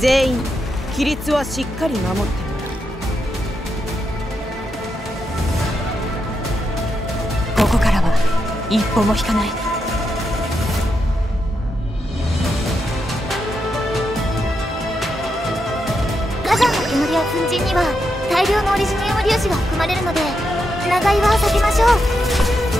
全員規律はしっかり守ってもらうここからは一歩も引かない。火山の煙や粉塵には大量のオリジニウム粒子が含まれるので長居は避けましょう。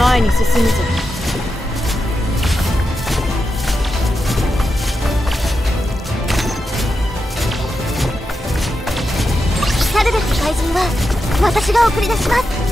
前に進むぞ。去るべき怪人は私が送り出します。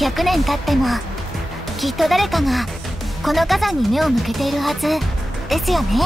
100年経ってもきっと誰かがこの火山に目を向けているはずですよね。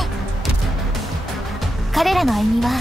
彼らの歩みは